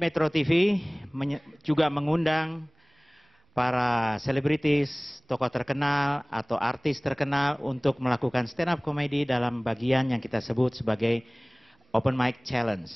Metro TV juga mengundang para selebritis, tokoh terkenal atau artis terkenal untuk melakukan stand up comedy dalam bagian yang kita sebut sebagai Open Mic Challenge.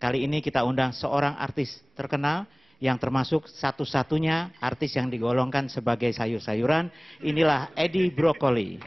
Kali ini kita undang seorang artis terkenal yang termasuk satu-satunya artis yang digolongkan sebagai sayur-sayuran. Inilah Eddie Brokoli.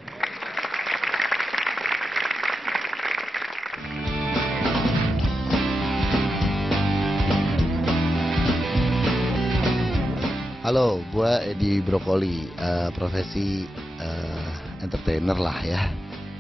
Halo, gua Edi Brokoli, eh, profesi eh, entertainer lah ya.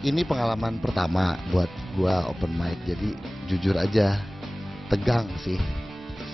Ini pengalaman pertama buat gua open mic, jadi jujur aja tegang sih.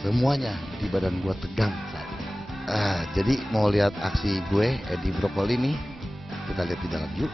Semuanya di badan gua tegang saat ini. Ah, jadi mau lihat aksi gue Edi Brokoli nih, kita lihat di dalam yuk.